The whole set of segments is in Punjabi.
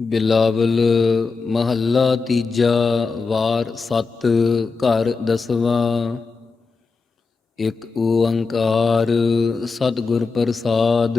ਬਿਲਾਵਲ ਮਹੱਲਾ ਤੀਜਾ ਵਾਰ ਸਤ ਘਰ ਦਸਵਾਂ। ਇੱਕ ਓੰਕਾਰ ਸਤਿਗੁਰ ਪ੍ਰਸਾਦ।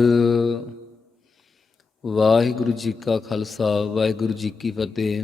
ਵਾਹਿਗੁਰੂ ਜੀ ਕਾ ਖਾਲਸਾ, ਵਾਹਿਗੁਰੂ ਜੀ ਕੀ ਫਤਿਹ।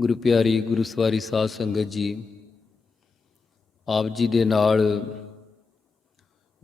ਗੁਰੂ ਪਿਆਰੀ, ਗੁਰੂ ਸਵਾਰੀ ਸਾਧ ਸੰਗਤ ਜੀ, ਆਪ ਜੀ ਦੇ ਨਾਲ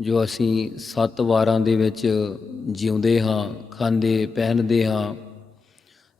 ਜੋ ਅਸੀਂ ਸੱਤ ਵਾਰਾਂ ਦੇ ਵਿੱਚ ਜਿਉਂਦੇ ਹਾਂ, ਖਾਂਦੇ, ਪਹਿਨਦੇ ਹਾਂ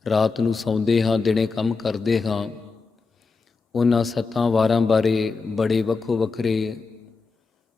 ਰਾਤ ਨੂੰ ਸੌਂਦੇ ਹਾਂ, ਦਿਨੇ ਕੰਮ ਕਰਦੇ ਹਾਂ। ਉਹਨਾਂ ਸੱਤਾਂ ਵਾਰਾਂ ਬਾਰੇ ਬੜੇ ਵੱਖੋ ਵੱਖਰੇ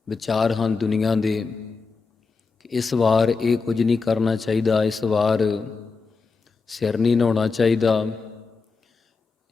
ਵਿਚਾਰ ਹਨ ਦੁਨੀਆ ਦੇ ਕਿ ਇਸ ਵਾਰ ਇਹ ਕੁਝ ਨਹੀਂ ਕਰਨਾ ਚਾਹੀਦਾ, ਇਸ ਵਾਰ ਸਿਰ ਨਹੀਂ ਨਹਾਉਣਾ ਚਾਹੀਦਾ।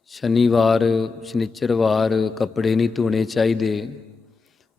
ਸ਼ਨੀਵਾਰ, ਸ਼ਨੀਚਰਵਾਰ ਕੱਪੜੇ ਨਹੀਂ ਧੋਣੇ ਚਾਹੀਦੇ।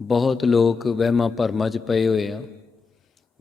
ਬਹੁਤ ਲੋਕ ਵਹਿਮਾਂ ਭਰਮਾਂ 'ਚ ਪਏ ਹੋਏ ਆ।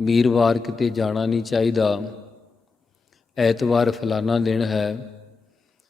ਵੀਰਵਾਰ ਕਿਤੇ ਜਾਣਾ ਨਹੀਂ ਚਾਹੀਦਾ। ਐਤਵਾਰ ਫਲਾਨਾ ਦਿਨ ਹੈ,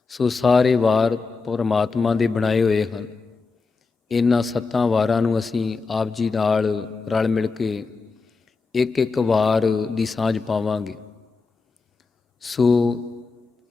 ਸੋ ਸਾਰੇ ਵਾਰ ਪਰਮਾਤਮਾ ਦੇ ਬਣਾਏ ਹੋਏ ਹਨ। ਇਹਨਾਂ ਸੱਤਾਂ ਵਾਰਾਂ ਨੂੰ ਅਸੀਂ ਆਪ ਜੀ ਨਾਲ ਰਲ ਮਿਲ ਕੇ ਇੱਕ ਇੱਕ ਵਾਰ ਦੀ ਸਾਂਝ ਪਾਵਾਂਗੇ। ਸੋ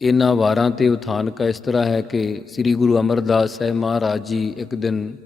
ਇਹਨਾਂ ਵਾਰਾਂ ਤੇ ਉਥਾਨਕਾ ਇਸ ਤਰ੍ਹਾਂ ਹੈ ਕਿ ਸ੍ਰੀ ਗੁਰੂ ਅਮਰਦਾਸ ਸਾਹਿਬ ਮਹਾਰਾਜ ਜੀ ਇੱਕ ਦਿਨ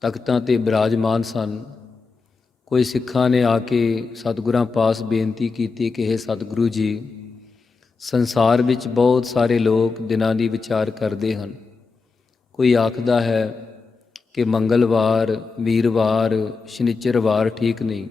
ਤਖਤਾਂ ਤੇ ਬਿਰਾਜਮਾਨ ਸਨ। ਕੋਈ ਸਿੱਖਾਂ ਨੇ ਆ ਕੇ ਸਤਿਗੁਰਾਂ ਪਾਸ ਬੇਨਤੀ ਕੀਤੀ ਕਿ ਇਹ ਸਤਿਗੁਰੂ ਜੀ ਸੰਸਾਰ ਵਿੱਚ ਬਹੁਤ ਸਾਰੇ ਲੋਕ ਦਿਨਾਂ ਦੀ ਵਿਚਾਰ ਕਰਦੇ ਹਨ। ਕੋਈ ਆਖਦਾ ਹੈ ਕਿ ਮੰਗਲਵਾਰ, ਵੀਰਵਾਰ, ਸ਼ਨੀਚਰਵਾਰ ਠੀਕ ਨਹੀਂ।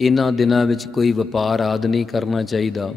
ਇਹਨਾਂ ਦਿਨਾਂ ਵਿੱਚ ਕੋਈ ਵਪਾਰ ਆਦ ਨਹੀਂ ਕਰਨਾ ਚਾਹੀਦਾ।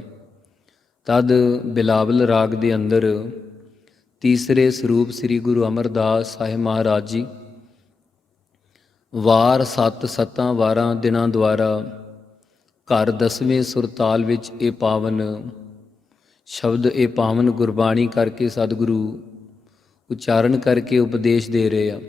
ਤਦ ਬਿਲਾਵਲ ਰਾਗ ਦੇ ਅੰਦਰ ਤੀਸਰੇ ਸਰੂਪ ਸ੍ਰੀ ਗੁਰੂ ਅਮਰਦਾਸ ਸਾਹਿਬ ਮਹਾਰਾਜ ਜੀ ਵਾਰ ਸੱਤ ਸੱਤਾਂ ਵਾਰਾਂ ਦਿਨਾਂ ਦੁਆਰਾ ਘਰ ਦਸਵੇਂ ਸੁਰਤਾਲ ਵਿੱਚ ਇਹ ਪਾਵਨ ਸ਼ਬਦ ਇਹ ਪਾਵਨ ਗੁਰਬਾਣੀ ਕਰਕੇ ਸਤਿਗੁਰੂ ਉਚਾਰਨ ਕਰਕੇ ਉਪਦੇਸ਼ ਦੇ ਰਹੇ ਆ।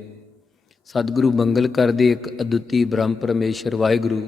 ਸਤਿਗੁਰੂ ਮੰਗਲ ਕਰਦੇ ਇੱਕ ਅਦੁੱਤੀ ਬ੍ਰਹਮ ਪਰਮੇਸ਼ਰ ਵਾਹਿਗੁਰੂ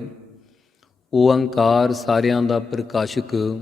ਓੰਕਾਰ ਸਾਰਿਆਂ ਦਾ ਪ੍ਰਕਾਸ਼ਕ,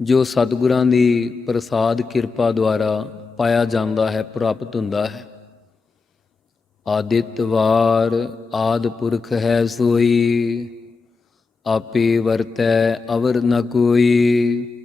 ਜੋ ਸਤਿਗੁਰਾਂ ਦੀ ਪ੍ਰਸਾਦ ਕਿਰਪਾ ਦੁਆਰਾ ਪਾਇਆ ਜਾਂਦਾ ਹੈ, ਪ੍ਰਾਪਤ ਹੁੰਦਾ ਹੈ। ਆਦਿਤਵਾਰ ਆਦ ਪੁਰਖ ਹੈ ਸੋਈ, ਆਪੇ ਵਰਤੈ ਅਵਰ ਨ ਕੋਈ।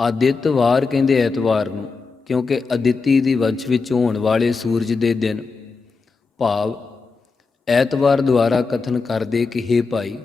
ਆਦਿਤਵਾਰ ਕਹਿੰਦੇ ਐਤਵਾਰ ਨੂੰ, ਕਿਉਂਕਿ ਅਦਿੱਤੀ ਦੀ ਵੰਸ਼ ਵਿੱਚ ਹੋਣ ਵਾਲੇ ਸੂਰਜ ਦੇ ਦਿਨ। ਭਾਵ, ਐਤਵਾਰ ਦੁਆਰਾ ਕਥਨ ਕਰਦੇ ਕਿ हे ਭਾਈ,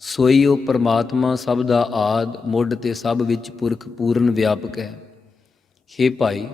ਸੋਈ ਉਹ ਪਰਮਾਤਮਾ ਸਭ ਦਾ ਆਦ, ਮੁੱਢ ਤੇ ਸਭ ਵਿੱਚ ਪੁਰਖ ਪੂਰਨ ਵਿਆਪਕ ਹੈ। हे ਭਾਈ,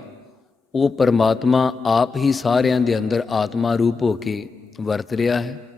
ਉਹ ਪਰਮਾਤਮਾ ਆਪ ਹੀ ਸਾਰਿਆਂ ਦੇ ਅੰਦਰ ਆਤਮਾ ਰੂਪ ਹੋ ਕੇ ਵਰਤ ਰਿਹਾ ਹੈ।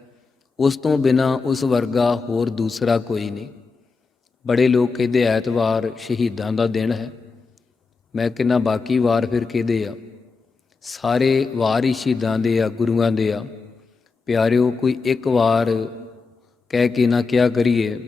ਉਸ ਤੋਂ ਬਿਨਾ ਉਸ ਵਰਗਾ ਹੋਰ ਦੂਸਰਾ ਕੋਈ ਨਹੀਂ। ਬੜੇ ਲੋਕ ਕਹਿੰਦੇ ਐਤਵਾਰ ਸ਼ਹੀਦਾਂ ਦਾ ਦਿਨ ਹੈ। ਮੈਂ ਕਹਿੰਦਾ, ਬਾਕੀ ਵਾਰ ਫਿਰ ਕਹਿੰਦੇ ਆ? ਸਾਰੇ ਵਾਰ ਹੀ ਸ਼ਹੀਦਾਂ ਦੇ ਆ, ਗੁਰੂਆਂ ਦੇ ਆ। ਪਿਆਰਿਓ, ਕੋਈ ਇੱਕ ਵਾਰ ਕਹਿ ਕੇ ਨਾ ਕਿਆ ਕਰੀਏ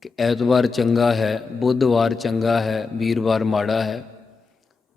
ਕਿ ਐਤਵਾਰ ਚੰਗਾ ਹੈ, ਬੁੱਧਵਾਰ ਚੰਗਾ ਹੈ, ਵੀਰਵਾਰ ਮਾੜਾ ਹੈ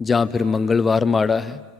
ਜਾਂ ਫਿਰ ਮੰਗਲਵਾਰ ਮਾੜਾ ਹੈ।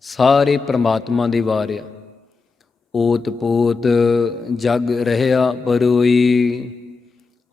ਸਾਰੇ ਪ੍ਰਮਾਤਮਾ ਦੇ ਵਾਰ ਆ। ਓਤ ਪੋਤ ਜਗ ਰਹਿਆ ਬਰੋਈ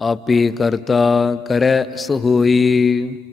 ਆਪੇ ਕਰਤਾ ਕਰੈ ਸੋਈ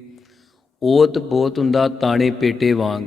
ਓਤ ਪੋਤ ਹੁੰਦਾ ਤਾਣੇ ਪੇਟੇ ਵਾਂਗ।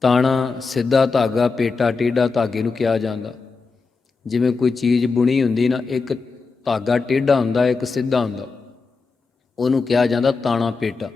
ਤਾਣਾ ਸਿੱਧਾ ਧਾਗਾ ਪੇਟਾ ਟੇਢਾ ਧਾਗੇ ਨੂੰ ਕਿਹਾ ਜਾਂਦਾ। ਜਿਵੇਂ ਕੋਈ ਚੀਜ਼ ਬੁਣੀ ਹੁੰਦੀ ਨਾ, ਇੱਕ ਧਾਗਾ ਟੇਢਾ ਹੁੰਦਾ, ਇੱਕ ਸਿੱਧਾ ਹੁੰਦਾ। ਉਹਨੂੰ ਕਿਹਾ ਜਾਂਦਾ ਤਾਣਾ ਪੇਟਾ।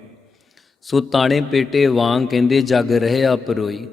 ਸੋ ਤਾਣੇ ਪੇਟੇ ਵਾਂਗ ਕਹਿੰਦੇ, ਜਗ ਆ ਪਰੋਈ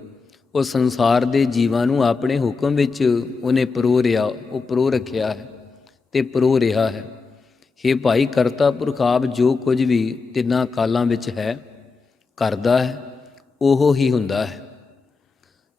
ਉਹ ਸੰਸਾਰ ਦੇ ਜੀਵਾਂ ਨੂੰ ਆਪਣੇ ਹੁਕਮ ਵਿੱਚ ਉਹਨੇ ਪਰੋ ਰਿਆ, ਉਹ ਪਰੋ ਰੱਖਿਆ ਹੈ ਤੇ ਪਰੋ ਰਿਹਾ ਹੈ। हे ਭਾਈ ਕਰਤਾ ਪੁਰਖ ਆਪ ਜੋ ਕੁਝ ਵੀ ਤਿੰਨਾਂ ਕਾਲਾਂ ਵਿੱਚ ਹੈ, ਕਰਦਾ ਹੈ, ਉਹ ਹੀ ਹੁੰਦਾ ਹੈ।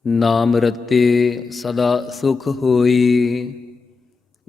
ਨਾਮ ਰਤੇ ਸਦਾ ਸੁਖ ਹੋਈ,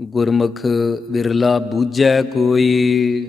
ਗੁਰਮੁਖ ਵਿਰਲਾ ਬੂਝੈ ਕੋਈ।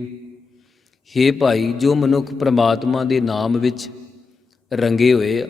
हे ਭਾਈ ਜੋ ਮਨੁੱਖ ਪ੍ਰਮਾਤਮਾ ਦੇ ਨਾਮ ਵਿੱਚ ਰੰਗੇ ਹੋਏ ਆ,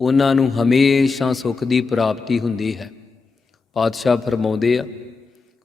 ਉਹਨਾਂ ਨੂੰ ਹਮੇਸ਼ਾ ਸੁਖ ਦੀ ਪ੍ਰਾਪਤੀ ਹੁੰਦੀ ਹੈ। ਪਾਤਸ਼ਾਹ ਫਰਮਾਉਂਦੇ ਆ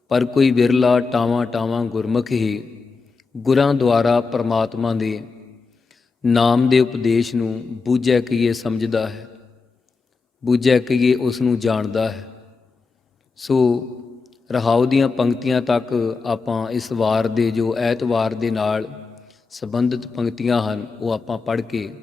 ਪਰ ਕੋਈ ਵਿਰਲਾ ਟਾਵਾਂ ਟਾਵਾਂ ਗੁਰਮੁਖ ਹੀ ਗੁਰਾਂ ਦੁਆਰਾ ਪਰਮਾਤਮਾ ਦੇ ਨਾਮ ਦੇ ਉਪਦੇਸ਼ ਨੂੰ ਬੂਝੈ ਕਹੀਏ ਸਮਝਦਾ ਹੈ ਬੂਝਿਆ ਕਹੀਏ ਉਸ ਨੂੰ ਜਾਣਦਾ ਹੈ। ਸੋ ਰਹਾਉ ਦੀਆਂ ਪੰਕਤੀਆਂ ਤੱਕ ਆਪਾਂ ਇਸ ਵਾਰ ਦੇ ਜੋ ਐਤਵਾਰ ਦੇ ਨਾਲ ਸੰਬੰਧਿਤ ਪੰਕਤੀਆਂ ਹਨ, ਉਹ ਆਪਾਂ ਪੜ੍ਹ ਕੇ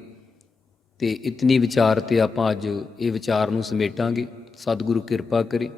ਤੇ ਇਤਨੀ ਵਿਚਾਰ ਤੇ ਆਪਾਂ ਅੱਜ ਇਹ ਵਿਚਾਰ ਨੂੰ ਸਮੇਟਾਂਗੇ। ਸਤਿਗੁਰੂ ਕਿਰਪਾ ਕਰੇ।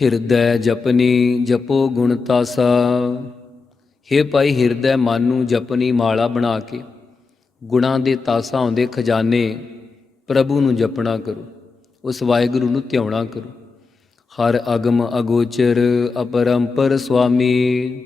ਹਿਰਦੈ ਜਪਨੀ ਜਪੋ ਗੁਣ ਤਾਸਾ। ਹੇ ਭਾਈ ਹਿਰਦੈ ਮਨ ਨੂੰ ਜਪਨੀ ਮਾਲਾ ਬਣਾ ਕੇ, ਗੁਣਾਂ ਦੇ ਤਾਸਾ ਆਉਂਦੇ ਖਜ਼ਾਨੇ, ਪ੍ਰਭੂ ਨੂੰ ਜਪਣਾ ਕਰੋ, ਉਸ ਵਾਹਿਗੁਰੂ ਨੂੰ ਧਿਆਉਣਾ ਕਰੋ। ਹਰ ਅਗਮ ਅਗੋਚਰ ਅਪਰੰਪਰ ਸੁਆਮੀ,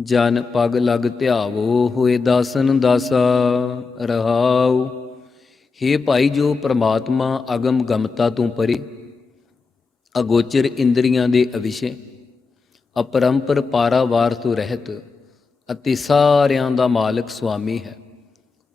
ਜਨ ਪਗ ਲਗ ਧਿਆਵੋ ਹੋਏ ਦਾਸਨ ਦਾਸਾ, ਰਹਾਉ। ਹੇ ਭਾਈ ਜੋ ਪ੍ਰਮਾਤਮਾ ਅਗਮ ਗਮਤਾ ਤੋਂ ਪਰੇ ਅਗੋਚਰ ਇੰਦਰੀਆਂ ਦੇ ਅਵਿਸ਼ੇ ਅਪਰੰਪਰ ਪਾਰਾਵਾਰ ਤੋਂ ਰਹਿਤ ਅਤੇ ਸਾਰਿਆਂ ਦਾ ਮਾਲਕ ਸੁਆਮੀ ਹੈ।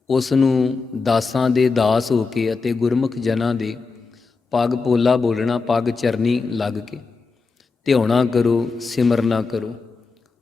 ਉਸ ਨੂੰ ਦਾਸਾਂ ਦੇ ਦਾਸ ਹੋ ਕੇ ਅਤੇ ਗੁਰਮੁਖ ਜਨਾਂ ਦੇ ਪਗ ਪੋਲਾ ਬੋਲਣਾ, ਪਗ ਚਰਨੀ ਲੱਗ ਕੇ। ਧਿਆਉਣਾ ਕਰੋ ਸਿਮਰਨਾ ਕਰੋ।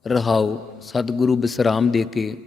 ਰਹਾਓ, ਸਤਿਗੁਰੂ ਬਿਸਰਾਮ ਦੇ ਕੇ।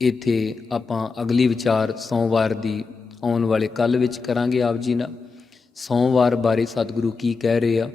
ਇੱਥੇ ਆਪਾਂ ਅਗਲੀ ਵਿਚਾਰ ਸੋਮਵਾਰ ਦੀ ਆਉਣ ਵਾਲੇ ਕੱਲ ਵਿੱਚ ਕਰਾਂਗੇ, ਆਪ ਜੀ ਨਾਲ। ਸੋਮਵਾਰ ਬਾਰੇ ਸਤਿਗੁਰੂ ਕੀ ਕਹਿ ਰਹੇ ਆ?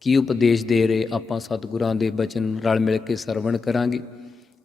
ਕੀ ਉਪਦੇਸ਼ ਦੇ ਰਹੇ? ਆਪਾਂ ਸਤਿਗੁਰਾਂ ਦੇ ਬਚਨ ਰਲ ਮਿਲ ਕੇ ਸਰਵਣ ਕਰਾਂਗੇ।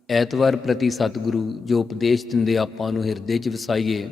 ਐਤਵਾਰ ਪ੍ਰਤੀ ਸਤਿਗੁਰੂ ਜੋ ਉਪਦੇਸ਼ ਦਿੰਦੇ ਆਪਾਂ ਨੂੰ ਹਿਰਦੇ 'ਚ ਵਸਾਈਏ,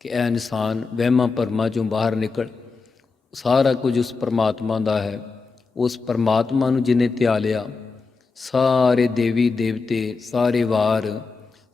ਕਿ ਇਹ ਇਨਸਾਨ ਵਹਿਮਾਂ ਭਰਮਾਂ ਚੋਂ ਬਾਹਰ ਨਿਕਲ। ਸਾਰਾ ਕੁਝ ਉਸ ਪਰਮਾਤਮਾ ਦਾ ਹੈ। ਉਸ ਪਰਮਾਤਮਾ ਨੂੰ ਜਿਨੇ ਧਿਆ ਲਿਆ, ਸਾਰੇ ਦੇਵੀ ਦੇਵਤੇ, ਸਾਰੇ ਵਾਰ,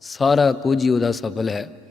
ਸਾਰਾ ਕੁਝ ਹੀ ਉਹਦਾ ਸਫਲ ਹੈ।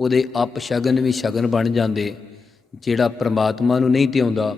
ਉਹਦੇ ਅਪ ਸ਼ਗਨ ਵੀ ਸ਼ਗਨ ਬਣ ਜਾਂਦੇ। ਜਿਹੜਾ ਪ੍ਰਮਾਤਮਾ ਨੂੰ ਨਹੀਂ ਧਿਆਉਂਦਾ,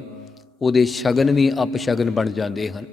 ਉਹਦੇ ਸ਼ਗਨ ਵੀ ਅਪਸ਼ਗਨ ਬਣ ਜਾਂਦੇ ਹਨ।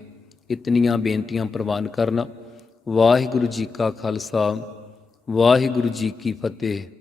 ਇਤਨੀਆਂ ਬੇਨਤੀਆਂ ਪ੍ਰਵਾਨ ਕਰਨਾ। ਵਾਹਿਗੁਰੂ ਜੀ ਕਾ ਖਾਲਸਾ, ਵਾਹਿਗੁਰੂ ਜੀ ਕੀ ਫਤਿਹ।